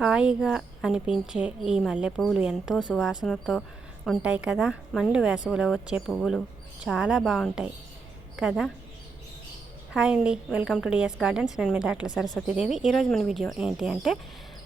హాయిగా అనిపించే ఈ మల్లెపూలు ఎంతో సువాసనతో ఉంటాయి కదా? మండు వేసవిలో వచ్చే పువ్వులు చాలా బాగుంటాయి కదా? హాయ్ అండి. Welcome to DS gardens. నేను మీ దాట్ల సరస్వతీదేవి. ఈరోజు మన వీడియో ఏంటి అంటే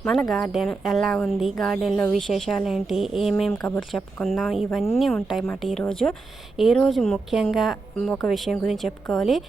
మన గార్డెన్ ఎలా ఉంది? గార్డెన్లో విశేషాలు ఏంటి? ఏమేమి కబుర్లు చెప్పుకుందాం? ఇవన్నీ ఉంటాయి అన్నమాట ఈరోజు ఈరోజు ముఖ్యంగా ఒక విషయం గురించి చెప్పుకోవాలి.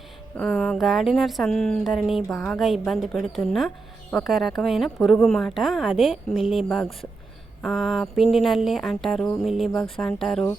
గార్డెనర్స్ అందరినీ బాగా ఇబ్బంది పెడుతున్న ఒక రకమైన పురుగు మాట అదే మిల్లీ బగ్స్. పిండి నల్లి అంటారు మిల్లీ బగ్స్ అంటారు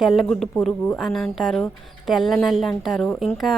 తెల్లగుడ్డు పురుగు అని అంటారు తెల్ల నల్లి అంటారు. ఇంకా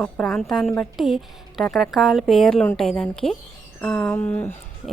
ఒక ప్రాంతాన్ని బట్టి రకరకాల పేర్లు ఉంటాయి దానికి.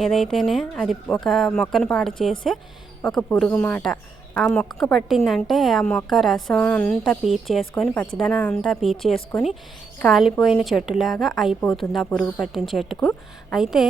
ఏదైతేనే అది ఒక మొక్కను పాడు చేసే ఒక పురుగు మాట. ఆ మొక్కకు పట్టిందంటే ఆ మొక్క రసం అంతా పీల్చేసుకొని పచ్చదనం అంతా పీల్చేసుకొని కాలిపోయిన చెట్టులాగా అయిపోతుంది ఆ పురుగు పట్టిన చెట్టుకు. అయితే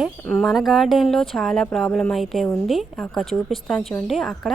మన గార్డెన్లో చాలా ప్రాబ్లం అయితే ఉంది. ఒక చూపిస్తాను చూడండి. అక్కడ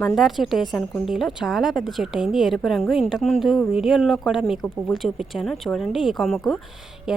మందార చెట్టు వేసాను కుండీలో. చాలా పెద్ద చెట్టు అయింది. ఎరుపు రంగు. ఇంతకుముందు వీడియోల్లో కూడా మీకు పువ్వులు చూపించాను. చూడండి ఈ కొమ్మకు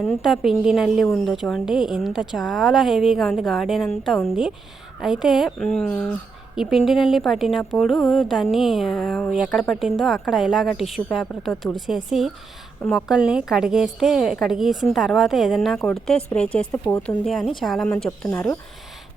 ఎంత పిండి నల్లి ఉందో చూడండి. ఎంత చాలా హెవీగా ఉంది. గార్డెన్ అంతా ఉంది. అయితే ఈ పిండి నల్లి పట్టినప్పుడు దాన్ని ఎక్కడ పట్టిందో అక్కడ ఇలాగ టిష్యూ పేపర్తో తుడిసేసి మొక్కల్ని కడిగేస్తే కడిగేసిన తర్వాత ఏదన్నా కొడితే స్ప్రే చేస్తే పోతుంది అని చాలామంది చెప్తున్నారు.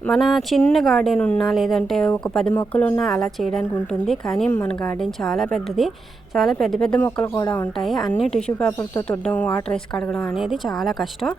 మన చిన్న గార్డెన్ ఉన్నా లేదంటే ఒక పది మొక్కలు ఉన్నా అలా చేయడానికి ఉంటుంది. కానీ మన గార్డెన్ చాలా పెద్దది. చాలా పెద్ద పెద్ద మొక్కలు కూడా ఉంటాయి. అన్ని టిష్యూ పేపర్తో తుడడం వాటర్ వేసి కడగడం అనేది చాలా కష్టం.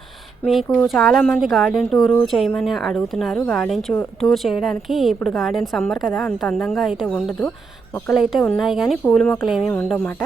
మీకు చాలామంది గార్డెన్ టూరు చేయమని అడుగుతున్నారు. గార్డెన్ టూర్ చేయడానికి ఇప్పుడు గార్డెన్ సమ్మర్ కదా. అంత అందంగా అయితే ఉండదు. మొక్కలు అయితే ఉన్నాయి కానీ పూల మొక్కలు ఏమీ ఉండవన్నమాట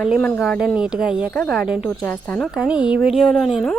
మళ్ళీ మన గార్డెన్ నీట్గా అయ్యాక గార్డెన్ టూర్ చేస్తాను. కానీ ఈ వీడియోలో నేను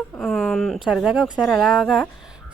సరదాగా ఒకసారి అలాగా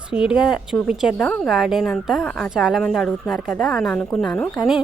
స్పీడ్గా చూపించేద్దాం. గార్డెన్ అంతా చాలామంది అడుగుతున్నారు కదా అని అనుకున్నాను. కానీ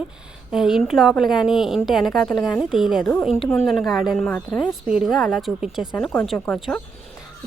ఇంటి లోపల కానీ ఇంటి వెనకాతలు కానీ తీయలేదు. ఇంటి ముందున్న గార్డెన్ మాత్రమే స్పీడ్గా అలా చూపించేసాను కొంచెం కొంచెం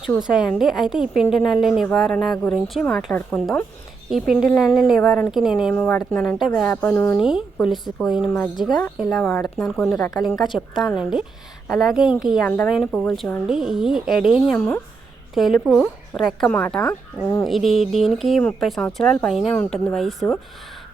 చూసాయండి అయితే ఈ పిండి నల్లి నివారణ గురించి మాట్లాడుకుందాం. ఈ పిండి నల్లి నివారణకి నేను వాడుతున్నానంటే వేప నూనె పులిసిపోయిన మజ్జిగ ఇలా వాడుతున్నాను. కొన్ని రకాలు ఇంకా చెప్తానండి అలాగే ఇంక ఈ అందమైన పువ్వులు చూడండి. ఈ ఎడేనియము తెలుపు రెక్క మాట ఇది దీనికి ముప్పై సంవత్సరాల పైనే ఉంటుంది వయసు.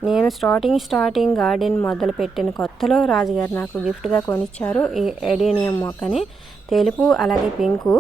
నేను స్టార్టింగ్ స్టార్టింగ్ గార్డెన్ మొదలు పెట్టిన కొత్తలో రాజుగారు నాకు గిఫ్ట్గా కొనిచ్చారు. ఈ ఎడేనియం మొక్కని తెలుపు అలాగే పింకు.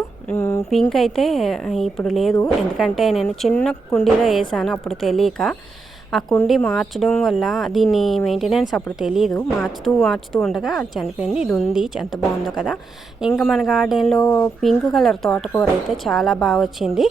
పింక్ అయితే ఇప్పుడు లేదు. ఎందుకంటే నేను చిన్న కుండీలో వేసాను అప్పుడు తెలియక. ఆ కుండి మార్చడం వల్ల దీన్ని మెయింటెనెన్స్ అప్పుడు తెలియదు మార్చుతూ మార్చుతూ ఉండగా అది చనిపోయింది. ఇది ఉంది ఎంత బాగుందో కదా. ఇంకా మన గార్డెన్లో పింక్ కలర్ తోటకూర అయితే చాలా బాగా వచ్చింది.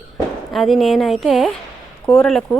అది నేనైతే కూరలకు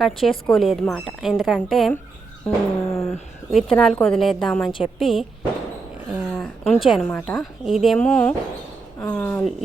కట్ చేసుకోలేదు మాట ఎందుకంటే విత్తనాలు వదిలేద్దామని చెప్పి ఉంచానమాట ఇదేమో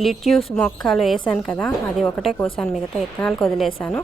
లిట్యూస్ మొక్కలు వేసాను కదా. అది ఒకటే కోసాను మిగతా విత్తనాలు వదిలేసాను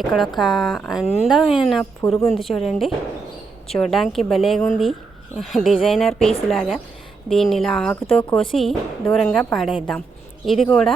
ఇక్కడ ఒక అందమైన పురుగు ఉంది చూడండి. చూడడానికి భలేగా ఉంది. డిజైనర్ పీస్ లాగా. దీన్ని ఇలా ఆకుతో కోసి దూరంగా పాడేద్దాం. ఇది కూడా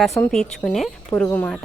రసం పీల్చుకునే పురుగు మాట.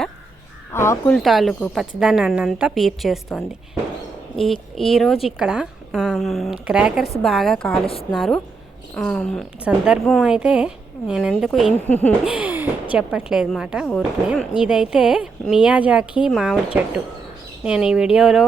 ఆకుల తాలూకు పచ్చదనాన్ని అంతా పీర్చేస్తుంది ఈ ఈరోజు ఇక్కడ క్రాకర్స్ బాగా కాలుస్తున్నారు. సందర్భం అయితే నేను ఎందుకు చెప్పట్లేదు మాట ఊరికే ఇదైతే మియాజాకి మామిడి చెట్టు. నేను ఈ వీడియోలో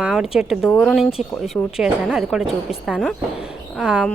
మామిడి చెట్టు దూరం నుంచి షూట్ చేశాను అది కూడా చూపిస్తాను.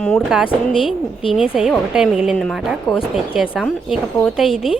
మూడు కాసింది తినేసాయి ఒకటే మిగిలిందన్నమాట కోసి తెచ్చేసాం ఇకపోతే ఇది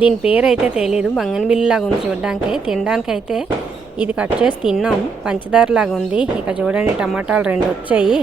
దీని పేరు అయితే బంగన బంగన్ ఉంది చూడడానికి. తినడానికి అయితే ఇది కట్ చేసి తిన్నాం పంచదారలాగా ఉంది. ఇక చూడండి టమాటాలు రెండు వచ్చాయి.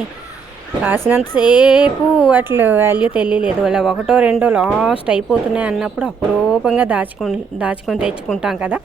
కాసినంతసేపు అట్లా వాల్యూ తెలియలేదు. అలా ఒకటో రెండో లాస్ట్ అయిపోతున్నాయి అన్నప్పుడు అపురూపంగా దాచుకొని దాచుకొని తెచ్చుకుంటాం కదా.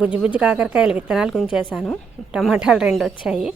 బుజ్జి బుజ్జి కాకరకాయలు విత్తనాలు కుంచేశాను టమాటాలు రెండు వచ్చాయి.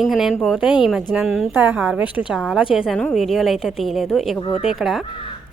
ఇంక నేను పోతే ఈ మధ్యన అంతా హార్వెస్ట్లు చాలా చేశాను. వీడియోలు అయితే తీయలేదు. ఇకపోతే ఇక్కడ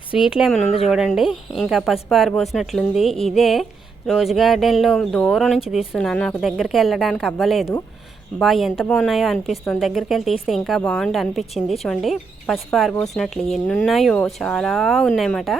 స్వీట్లు ఏమైనా ఉందో చూడండి. ఇంకా పసుపు ఆరిపోసినట్లుంది ఇదే రోజ్ గార్డెన్లో దూరం నుంచి తీస్తున్నాను. నాకు దగ్గరికి వెళ్ళడానికి అవ్వలేదు. బా ఎంత బాగున్నాయో అనిపిస్తుంది. దగ్గరికి వెళ్ళి తీస్తే ఇంకా బాగుండి అనిపించింది. చూడండి పసుపు ఆరిపోసినట్లు ఎన్ని ఉన్నాయో చాలా ఉన్నాయన్నమాట.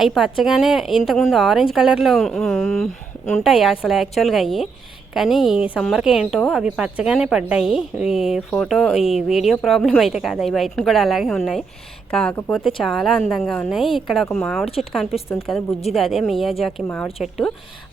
అవి పచ్చగానే ఇంతకుముందు ఆరెంజ్ కలర్లో ఉంటాయి అసలు యాక్చువల్గా అవి. కానీ ఈ సమ్మర్కి ఏంటో అవి పచ్చగానే పడ్డాయి. ఈ ఫోటో ఈ వీడియో ప్రాబ్లం అయితే కాదు. అవి బయట కూడా అలాగే ఉన్నాయి. కాకపోతే చాలా అందంగా ఉన్నాయి. ఇక్కడ ఒక మామిడి చెట్టు కనిపిస్తుంది కదా బుజ్జిది అదే మియాజాకి మామిడి చెట్టు.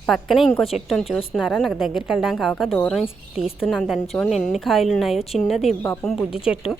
పక్కనే ఇంకో చెట్టును చూస్తున్నారా? నాకు దగ్గరికి వెళ్ళడానికి కాక దూరం తీస్తున్నాను. దాన్ని చూడండి ఎన్ని కాయలు ఉన్నాయో. చిన్నది పాపం బుజ్జి చెట్టు.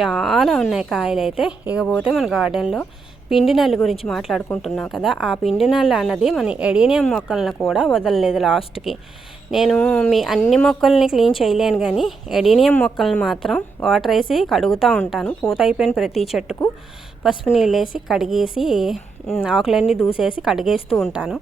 చాలా ఉన్నాయి కాయలు అయితే. ఇకపోతే మన గార్డెన్లో పిండి నల్లి గురించి మాట్లాడుకుంటున్నాం కదా. ఆ పిండి నల్లి అన్నది మన ఎడీనియం మొక్కలను కూడా వదలలేదు లాస్ట్కి. నేను మీ అన్ని మొక్కల్ని క్లీన్ చేయలేను కానీ ఎడీనియం మొక్కల్ని మాత్రం వాటర్ వేసి కడుగుతూ ఉంటాను. పూత అయిపోయిన ప్రతి చెట్టుకు పసుపు నీళ్ళు వేసి కడిగేసి ఆకులన్నీ దూసేసి కడిగేస్తూ ఉంటాను.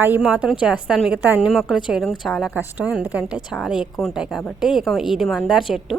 అవి మాత్రం చేస్తాను. మిగతా అన్ని మొక్కలు చేయడం చాలా కష్టం. ఎందుకంటే చాలా ఎక్కువ ఉంటాయి కాబట్టి ఇక ఇది మందార చెట్టు.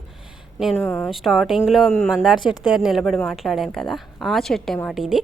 నేను స్టార్టింగ్లో మందార చెట్టు దగ్గర నిలబడి మాట్లాడాను కదా ఆ చెట్టే మాట ఇది.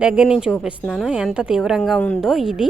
దగ్గర నుంచి చూపిస్తున్నాను. ఎంత తీవ్రంగా ఉందో ఇది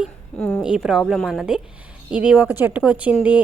ఈ ప్రాబ్లం అన్నది. ఇది ఒక చెట్టుకు వచ్చింది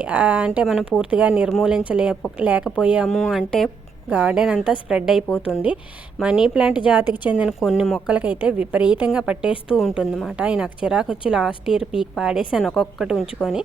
అంటే మనం పూర్తిగా నిర్మూలించలేక లేకపోయాము అంటే గార్డెన్ అంతా స్ప్రెడ్ అయిపోతుంది. మనీ ప్లాంట్ జాతికి చెందిన కొన్ని మొక్కలకైతే విపరీతంగా పట్టేస్తూ ఉంటుంది అన్నమాట నాకు చిరాకు వచ్చి లాస్ట్ ఇయర్ పీక్ పాడేసాను ఒక్కొక్కటి ఉంచుకొని.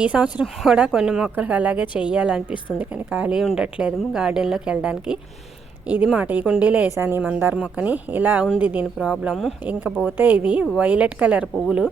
ఈ సంవత్సరం కూడా కొన్ని మొక్కలకు అలాగే చేయాలనిపిస్తుంది కానీ ఖాళీ ఉండట్లేదు గార్డెన్లోకి వెళ్ళడానికి. ఇది మాట ఈ కుండీలో వేసాను ఈ మందార మొక్కని. ఇలా ఉంది దీని ప్రాబ్లము. ఇంకపోతే ఇవి వైలెట్ కలర్ పువ్వులు.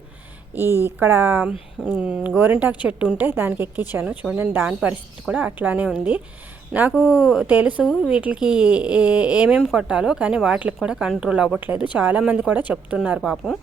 ఈ ఇక్కడ గోరింటాకు చెట్టు ఉంటే దానికి ఎక్కించాను చూడండి దాని పరిస్థితి కూడా అట్లానే ఉంది. నాకు తెలుసు వీటికి ఏ ఏమేమి కొట్టాలో కానీ వాటికి కూడా కంట్రోల్ అవ్వట్లేదు. చాలామంది కూడా చెప్తున్నారు పాపం.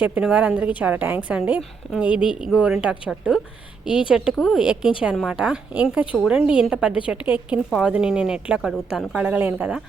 చెప్పిన వారందరికీ చాలా థ్యాంక్స్ అండి. ఇది గోరింటాకు చెట్టు. ఈ చెట్టుకు ఎక్కించానమాట అనమాట ఇంకా చూడండి ఇంత పెద్ద చెట్టుకి ఎక్కిన పాదుని నేను ఎట్లా కడుగుతాను? కడగలేను కదా.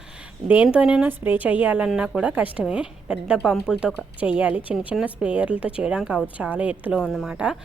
దేంతోనైనా స్ప్రే చేయాలన్నా కూడా కష్టమే. పెద్ద పంపులతో చేయాలి చిన్న చిన్న స్ప్రేయర్లతో చేయడానికి అవ్వదు చాలా ఎత్తులో ఉందన్నమాట.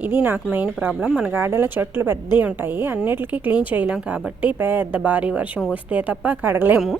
ఇది నాకు మెయిన్ ప్రాబ్లం. మన గార్డెన్లో చెట్లు పెద్దవి ఉంటాయి. అన్నిటికీ క్లీన్ చేయలేం కాబట్టి పెద్ద భారీ వర్షం వస్తే తప్ప కడగలేము.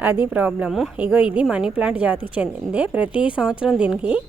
అది ప్రాబ్లము. ఇగో ఇది మనీ ప్లాంట్ జాతికి చెందిందే. ప్రతి సంవత్సరం దీనికి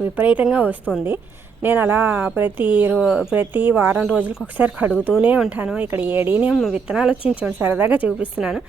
విపరీతంగా వస్తుంది. నేను అలా ప్రతి రో ప్రతి వారం రోజులకు ఒకసారి కడుగుతూనే ఉంటాను. ఇక్కడ ఏడీనియం విత్తనాలు వచ్చింది చూడండి సరదాగా చూపిస్తున్నాను.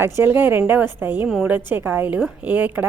యాక్చువల్గా రెండే వస్తాయి మూడు వచ్చే కాయలు. ఏ ఇక్కడ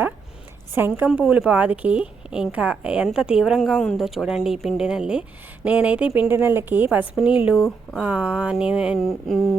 శంఖం పువ్వుల పాదుకి ఇంకా ఎంత తీవ్రంగా ఉందో చూడండి ఈ పిండి నల్లి. నేనైతే ఈ పిండి నల్లికి పసుపు నీళ్ళు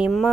నిమ్మ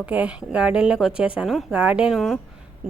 ఓకే గార్డెన్లోకి వచ్చేసాను. గార్డెను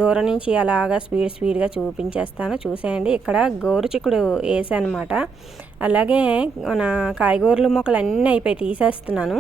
దూరం నుంచి అలాగా స్పీడ్ స్పీడ్గా చూపించేస్తాను. చూసేయండి. ఇక్కడ గోరు చిక్కుడు వేసానమాట. అలాగే మన కాయగూరలు మొక్కలు అన్నీ అయిపోయి తీసేస్తున్నాను.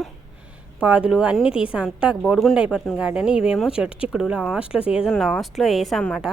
పాదులు అన్నీ తీసా అంతా బోడిగుండ అయిపోతుంది గార్డెన్. ఇవేమో చెట్టు చిక్కుడు లాస్ట్లో సీజన్ లాస్ట్లో వేసామన్నమాట.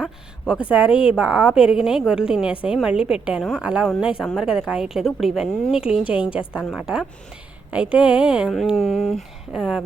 ఒకసారి బాగా పెరిగినాయి గొర్రెలు తినేసాయి మళ్ళీ పెట్టాను. అలా ఉన్నాయి సమ్మర్ కదా కాయట్లేదు. ఇప్పుడు ఇవన్నీ క్లీన్ చేయించేస్తాను అనమాట అయితే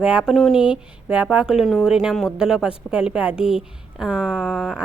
వేప నూనె వేపాకులు నూరిన ముద్దలో పసుపు కలిపి అది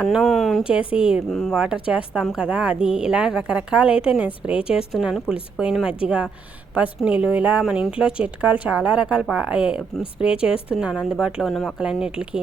అన్నం ఉంచేసి వాటర్ చేస్తాం కదా అది ఇలా రకరకాలైతే నేను స్ప్రే చేస్తున్నాను. పులిసిపోయిన మజ్జిగ పసుపు నీళ్ళు ఇలా మన ఇంట్లో చిట్కాలు చాలా రకాల పా స్ప్రే చేస్తున్నాను అందుబాటులో ఉన్న మొక్కలన్నిటికి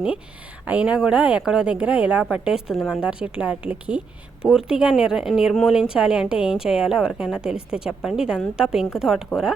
అయినా కూడా ఎక్కడో దగ్గర ఇలా పట్టేస్తుంది మందార చెట్ల వాటికి. పూర్తిగా నిర్ నిర్మూలించాలి అంటే ఏం చేయాలో ఎవరికైనా తెలిస్తే చెప్పండి. ఇదంతా పెంకు తోటకూర.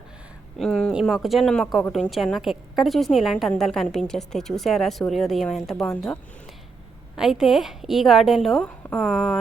ఈ మొక్కజొన్న మొక్క ఒకటి ఉంచాను. నాకు ఎక్కడ చూసినా ఇలాంటి అందాలు కనిపించేస్తాయి. చూసారా సూర్యోదయం ఎంత బాగుందో? అయితే ఈ గార్డెన్లో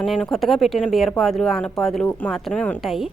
నేను కొత్తగా పెట్టిన బీరపాదులు ఆనపాదులు మాత్రమే ఉంటాయి.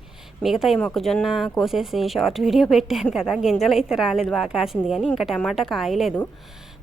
మిగతా ఈ మొక్కజొన్న కోసేసి షార్ట్ వీడియో పెట్టాను కదా గింజలు అయితే రాలేదు బాగా కాసింది కానీ ఇంకా టమాటా కాయలేదు.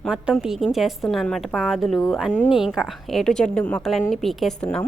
మొత్తం పీకించేస్తున్నాను అనమాట పాదులు అన్నీ ఇంకా ఏటు చెడ్డు మొక్కలన్నీ పీకేస్తున్నాం.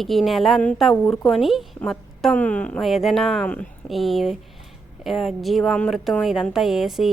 ఇక ఈ నెల అంతా ఊరుకొని మొత్తం ఏదైనా ఈ జీవామృతం ఇదంతా వేసి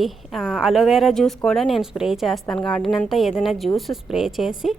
అలోవెరా జ్యూస్ కూడా నేను స్ప్రే చేస్తాను. గార్డెన్ అంతా ఏదైనా జ్యూస్ స్ప్రే చేసి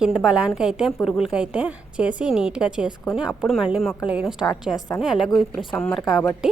కింద బలానికి అయితే పురుగులకైతే చేసి నీట్గా చేసుకొని అప్పుడు మళ్ళీ మొక్కలు వేయడం స్టార్ట్ చేస్తాను. ఎలాగో ఇప్పుడు సమ్మర్ కాబట్టి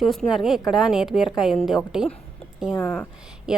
చూస్తున్నారుగా ఇక్కడ నేతిబీరకాయ ఉంది ఒకటి.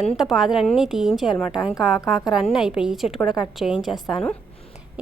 ఎంత పాదులన్నీ తీయించాలన్నమాట ఇంకా కాకర అన్నీ అయిపోయి ఈ చెట్టు కూడా కట్ చేయించేస్తాను.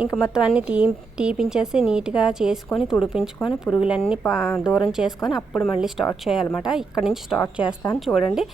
ఇంకా మొత్తం అన్నీ తీ తీపించేసి నీట్గా చేసుకొని తుడిపించుకొని పురుగులన్నీ పా దూరం చేసుకొని అప్పుడు మళ్ళీ స్టార్ట్ చేయాలన్నమాట. ఇక్కడ నుంచి స్టార్ట్ చేస్తాను. చూడండి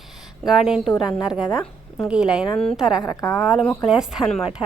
గార్డెన్ టూర్ అన్నారు కదా. ఇంక ఈ లైన్ అంతా రకరకాల మొక్కలు వేస్తాను అనమాట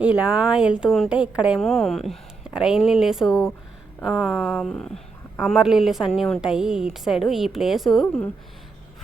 ఇలా వెళ్తూ ఉంటే ఇక్కడేమో రైన్ లిల్లీస్ అమర్ లిల్లీస్ అన్నీ ఉంటాయి ఇటు సైడు. ఈ ప్లేసు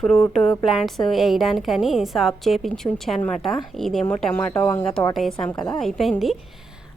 ఫ్రూట్ ప్లాంట్స్ వేయడానికని సాప్ చేపించి ఉంచానమాట. ఇదేమో టమాటో వంగ తోట వేసాం కదా అయిపోయింది.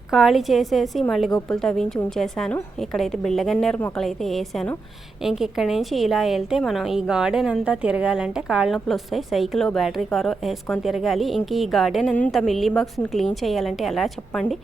ఖాళీ చేసేసి మళ్ళీ గొప్పలు తవ్వించి ఉంచేసాను ఇక్కడైతే బిళ్ళగన్నేరు మొక్కలు అయితే వేసాను. ఇంక ఇక్కడ నుంచి ఇలా వెళ్తే మనం ఈ గార్డెన్ అంతా తిరగాలంటే కాళ్ళ నొప్పులు వస్తాయి. సైకిల్ బ్యాటరీ కారో వేసుకొని తిరగాలి. ఇంక ఈ గార్డెన్ అంతా మిల్లీ బాక్స్ని క్లీన్ చేయాలంటే ఎలా చెప్పండి?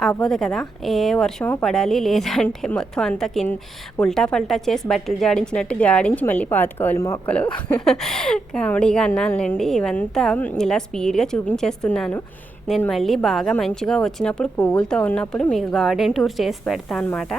అవ్వదు కదా. ఏ వర్షమో పడాలి. లేదంటే మొత్తం అంతా కింద ఉల్టా పల్టా చేసి బట్టలు జాడించినట్టు జాడించి మళ్ళీ పాతుకోవాలి మొక్కలు. కామెడీగా అన్నానులేండి. ఇవంతా ఇలా స్పీడ్గా చూపించేస్తున్నాను. నేను మళ్ళీ బాగా మంచిగా వచ్చినప్పుడు పువ్వులతో ఉన్నప్పుడు మీకు గార్డెన్ టూర్ చేసి పెడతాను అనమాట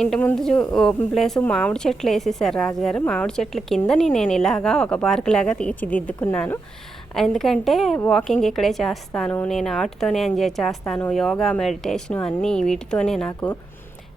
ఇంటి ముందు ఓపెన్ ప్లేస్ మామిడి చెట్లు వేసేసారు రాజుగారు. మామిడి చెట్ల కిందని నేను ఇలాగా ఒక పార్క్ లాగా తీర్చిదిద్దుకున్నాను. ఎందుకంటే వాకింగ్ ఇక్కడే చేస్తాను నేను ఆటతోనే ఎంజాయ్ చేస్తాను యోగా మెడిటేషన్ అన్నీ వీటితోనే నాకు.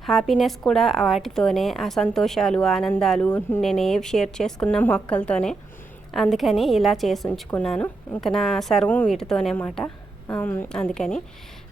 హ్యాపీనెస్ కూడా వాటితోనే ఆ సంతోషాలు ఆనందాలు నేను ఏవి షేర్ చేసుకున్న మొక్కలతోనే. అందుకని ఇలా చేసి ఉంచుకున్నాను. ఇంకా నా సర్వం వీటితోనే మాట అందుకని.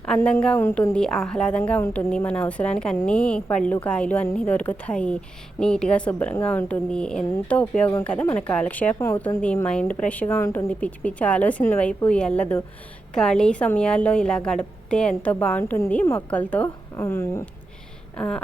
అందంగా ఉంటుంది ఆహ్లాదంగా ఉంటుంది. మన అవసరానికి అన్నీ పళ్ళు కాయలు అన్నీ దొరుకుతాయి. నీట్గా శుభ్రంగా ఉంటుంది. ఎంతో ఉపయోగం కదా మన కాలక్షేపం అవుతుంది. మైండ్ ఫ్రెష్గా ఉంటుంది. పిచ్చి పిచ్చి ఆలోచనల వైపు వెళ్ళదు ఖాళీ సమయాల్లో ఇలా గడిపితే ఎంతో బాగుంటుంది మొక్కలతో.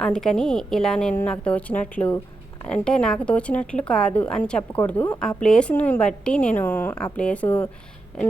అందుకని ఇలా నేను నాకు తోచినట్లు అంటే నాకు తోచినట్లు కాదు అని చెప్పకూడదు. ఆ ప్లేస్ని బట్టి నేను ఆ ప్లేసు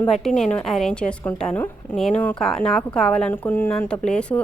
బట్టి నేను అరేంజ్ చేసుకుంటాను. నేను కా నాకు కావాలనుకున్నంత ప్లేసు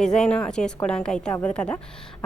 డిజైన్ చేసుకోవడానికి అయితే అవ్వదు కదా.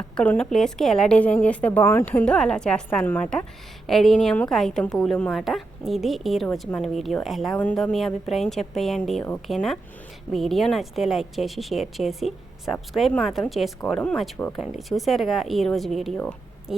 అక్కడ ఉన్న ప్లేస్కి ఎలా డిజైన్ చేస్తే బాగుంటుందో అలా చేస్తాను అనమాట ఎడీనియము కాగితం పూలు మాట. ఇది ఈరోజు మన వీడియో. ఎలా ఉందో మీ అభిప్రాయం చెప్పేయండి. ఓకేనా? వీడియో నచ్చితే లైక్ చేసి షేర్ చేసి సబ్స్క్రైబ్ మాత్రం చేసుకోవడం మర్చిపోకండి. చూసారుగా ఈరోజు వీడియో.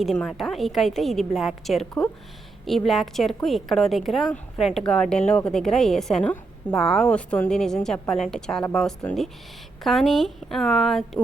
ఇది మాట ఇకైతే ఇది బ్లాక్ చెరుకు. ఈ బ్లాక్ చెరుకు ఎక్కడో దగ్గర ఫ్రంట్ గార్డెన్లో ఒక దగ్గర వేసాను బాగా వస్తుంది నిజం చెప్పాలంటే చాలా బాగా వస్తుంది. కానీ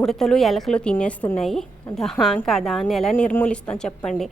ఉడతలు ఎలకలు తినేస్తున్నాయి. ఇంకా దాన్ని ఎలా నిర్మూలిస్తాం చెప్పండి.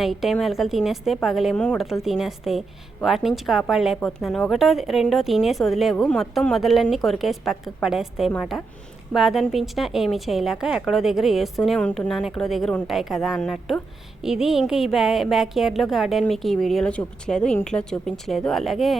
నైట్ టైం ఎలకలు తినేస్తే పగలేమో ఉడతలు తినేస్తాయి వాటి నుంచి కాపాడలేకపోతున్నాను. ఒకటో రెండో తినేసి వదిలేవు. మొత్తం మొదలన్నీ కొరికేసి పక్కకు పడేస్తాయి అన్నమాట. బాధ అనిపించినా ఏమీ చేయలేక ఎక్కడో దగ్గర వేస్తూనే ఉంటున్నాను ఎక్కడో దగ్గర ఉంటాయి కదా అన్నట్టు. ఇది ఇంకా ఈ బ్యా బ్యాక్ యార్డ్లో గార్డెన్ మీకు ఈ వీడియోలో చూపించలేదు ఇంట్లో చూపించలేదు. అలాగే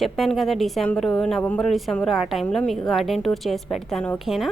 చెప్పాను కదా డిసెంబరు నవంబరు డిసెంబరు ఆ టైంలో మీకు గార్డెన్ టూర్ చేసి పెడతాను ఓకేనా?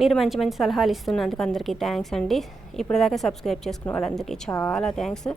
మీరు మంచి మంచి సలహాలు ఇస్తున్నందుకు అందరికీ థ్యాంక్స్ అండి. ఇప్పటిదాకా సబ్స్క్రైబ్ చేసుకున్న వాళ్ళందరికీ చాలా థ్యాంక్స్.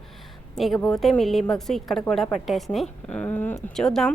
ఇకపోతే మిల్లీ బగ్స్ ఇక్కడ కూడా పట్టేసినాయి. చూద్దాం.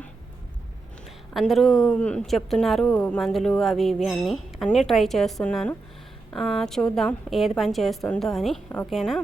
అందరూ చెప్తున్నారు మందులు అవి ఇవి అన్నీ. అన్నీ ట్రై చేస్తున్నాను. చూద్దాం ఏది పని చేస్తుందో అని. ఓకేనా?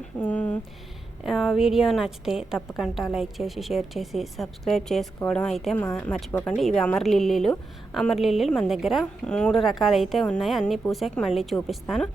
వీడియో నచ్చితే తప్పకుండా లైక్ చేసి షేర్ చేసి సబ్స్క్రైబ్ చేసుకోవడం అయితే మా మర్చిపోకండి. ఇవి అమర్ లిల్లీలు. అమర్ లిల్లీలు మన దగ్గర మూడు రకాలు అయితే ఉన్నాయి. అన్నీ పూసాక మళ్ళీ చూపిస్తాను.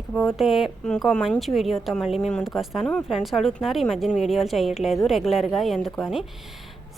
ఇకపోతే ఇంకో మంచి వీడియోతో మళ్ళీ మేము ముందుకు వస్తాను. ఫ్రెండ్స్ అడుగుతున్నారు ఈ మధ్యన వీడియోలు చేయట్లేదు రెగ్యులర్గా ఎందుకు అని.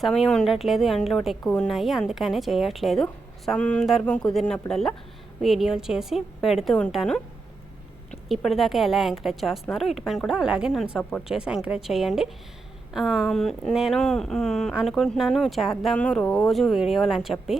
సమయం ఉండట్లేదు ఎండలో ఎక్కువ ఉన్నాయి అందుకనే చేయట్లేదు. సందర్భం కుదిరినప్పుడల్లా వీడియోలు చేసి పెడుతూ ఉంటాను. ఇప్పటిదాకా ఎలా ఎంకరేజ్ చేస్తున్నారో ఇటుపైన కూడా అలాగే నన్ను సపోర్ట్ చేసి ఎంకరేజ్ చేయండి. నేను అనుకుంటున్నాను చేద్దాము రోజు వీడియోలు అని చెప్పి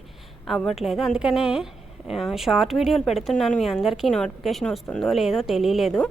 అవ్వట్లేదు. అందుకనే షార్ట్ వీడియోలు పెడుతున్నాను మీ అందరికీ నోటిఫికేషన్ వస్తుందో లేదో తెలియలేదు.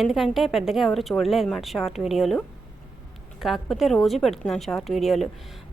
ఎందుకంటే పెద్దగా ఎవరు చూడలేదు అన్నమాట షార్ట్ వీడియోలు. కాకపోతే రోజు పెడుతున్నాను షార్ట్ వీడియోలు.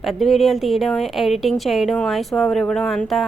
పెద్ద వీడియోలు తీయడం ఎడిటింగ్ చేయడం వాయిస్ ఓవర్ ఇవ్వడం అంతా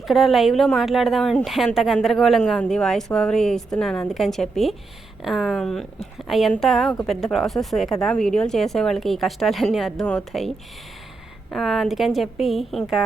ఇక్కడ లైవ్లో మాట్లాడదామంటే అంత గందరగోళంగా ఉంది. వాయిస్ ఓవర్ ఇస్తున్నాను అందుకని చెప్పి. అంతా ఒక పెద్ద ప్రాసెస్ కదా. వీడియోలు చేసే వాళ్ళకి ఈ కష్టాలన్నీ అర్థమవుతాయి. అందుకని చెప్పి ఇంకా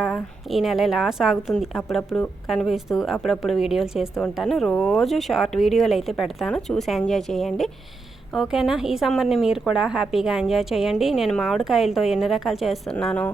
ఈ నెల ఇలా సాగుతుంది అప్పుడప్పుడు కనిపిస్తూ అప్పుడప్పుడు వీడియోలు చేస్తూ ఉంటాను. రోజు షార్ట్ వీడియోలు అయితే పెడతాను. చూసి ఎంజాయ్ చేయండి. ఓకేనా? ఈ సమ్మర్ని మీరు కూడా హ్యాపీగా ఎంజాయ్ చేయండి. నేను మామిడికాయలతో ఎన్ని రకాలు చేస్తున్నానో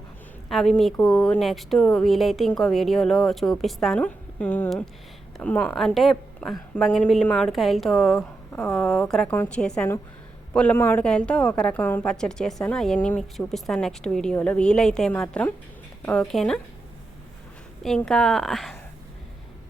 అవి మీకు నెక్స్ట్ వీలైతే ఇంకో వీడియోలో చూపిస్తాను. అంటే బంగినబిల్లి మామిడికాయలతో ఒక రకం చేశాను. పుల్ల మామిడికాయలతో ఒక రకం పచ్చడి చేశాను. అవన్నీ మీకు చూపిస్తాను నెక్స్ట్ వీడియోలో. వీలైతే మాత్రం. ఓకేనా? ఇంకా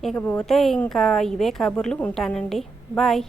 ఇకపోతే ఇంకా ఇవే కబుర్లు ఉంటానండి. Bye.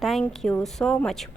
Thank you so much.